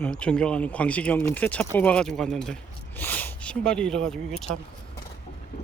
어, 존경하는 광식이 형님 새차 뽑아가지고 왔는데 신발이 이래가지고 이게 참.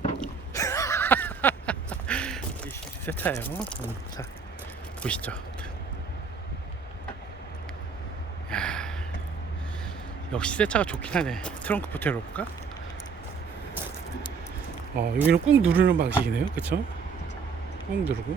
이새 차예요. 음, 자 보시죠. 야, 역시 새 차가 좋긴 하네. 트렁크부터 열어볼까? 어 여기는 꾹 누르는 방식이네요. 그쵸? 꾹 누르고.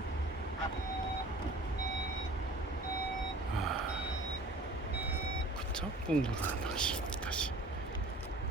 그쵸? 꾹 누르는 방식. 다시.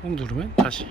꾹 누르면 다시.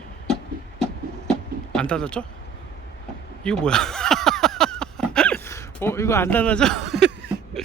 안 닫아져? 이거 뭐야? 어, 이거 안 닫아져?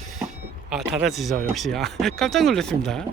아, 닫아지죠. 역시. 아, 깜짝 놀랐습니다.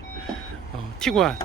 어, 티구안.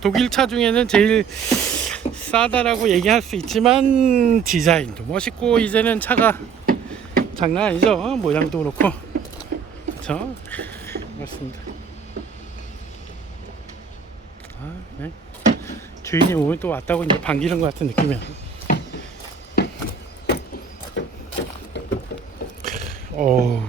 독일 차 중에는 제일 싸다라고 얘기할 수 있지만 디자인도 멋있고 이제는 차가 장난 아니죠. 모양도 그렇고. 그쵸? 맞습니다. 아, 네. 주인이 오면 또 왔다고 이제 반기는 것 같은 느낌이야. 어우,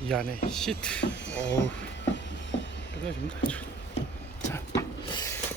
이 안에 시트, 어우, 끝내줍니다. 자,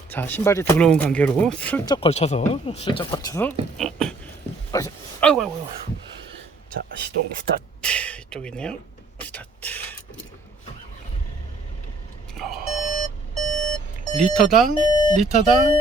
자, 신발이 더러운 관계로 슬쩍 걸쳐서, 슬쩍 걸쳐서, 아이고, 아이고, 아이고. 자, 시동 스타트. 이쪽이네요. 스타트. 리터당 리터당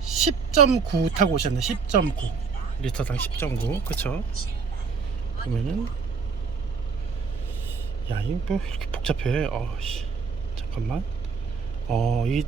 10.9 타고 오셨네. 10.9 리터당 10.9 그쵸? 보면은 야 이거 뭐 이렇게 복잡해. 어씨. 잠깐만. 어이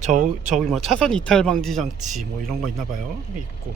저 저기 뭐 차선 이탈 방지 장치 뭐 이런 거 있나 봐요. 있고.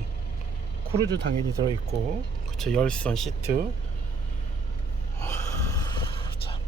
크루즈 당연히 들어 있고. 그쵸? 열선 시트 참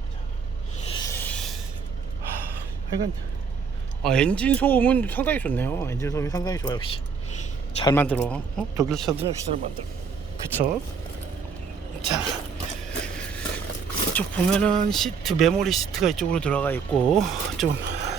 하여간 아, 엔진 소음은 상당히 좋네요. 엔진 소음이 상당히 좋아요. 역시 잘 만들어. 어? 독일 차들 역시 잘 만들어. 그쵸? 자, 이쪽 보면은 시트 메모리 시트가 이쪽으로 들어가 있고 좀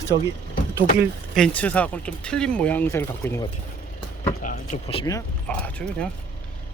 저기 독일 벤츠사하고는 좀 틀린 모양새를 갖고 있는 것 같아요. 자, 이쪽 보시면 아주 그냥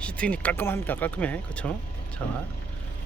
시트니 깔끔합니다. 깔끔해. 그쵸? 자,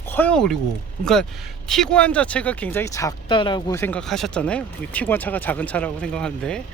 커요 그리고. 그러니까 티구안 자체가 굉장히 작다라고 생각하셨잖아요. 이 티구안 차가 작은 차라고 생각하는데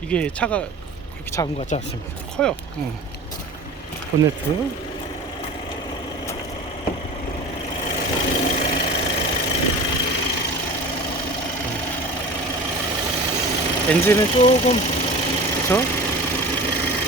이게 차가 그렇게 작은 것 같지 않습니다. 커요. 응. 본네트. 엔진은 조금 그쵸?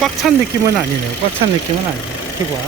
꽉 찬 느낌은 아니네요. 꽉 찬 느낌은 아니에요. 티구안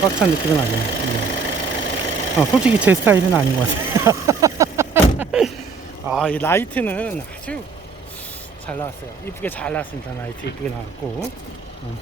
꽉 찬 느낌은 아니에요. 네. 어, 솔직히 제 스타일은 아닌 것 같아요. 아, 이 라이트는 아주 잘 나왔어요. 이쁘게 잘 나왔습니다. 라이트 이쁘게 나왔고. 어.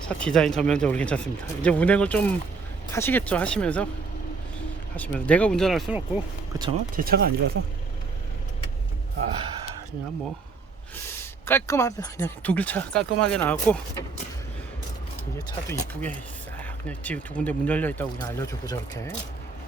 차 디자인 전면적으로 괜찮습니다. 이제 운행을 좀 하시겠죠. 하시면서. 하시면서. 내가 운전할 수는 없고. 그쵸? 제 차가 아니라서. 아, 그냥 뭐. 깔끔하게, 그냥 독일차 깔끔하게 나왔고. 이게 차도 이쁘게 싹 지금 두 군데 문 열려 있다고 그냥 알려주고 저렇게.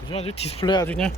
요즘 아주 디스플레이 아주 그냥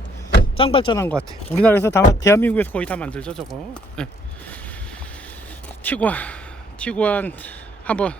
짱 발전한 것 같아. 우리나라에서 다 대한민국에서 거의 다 만들죠 저거. 네. 티구안 티구안 한번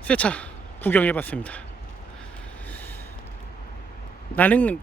새차 구경해 봤습니다. 나는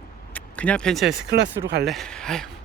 그냥 벤츠 S 클래스로 갈래. 아휴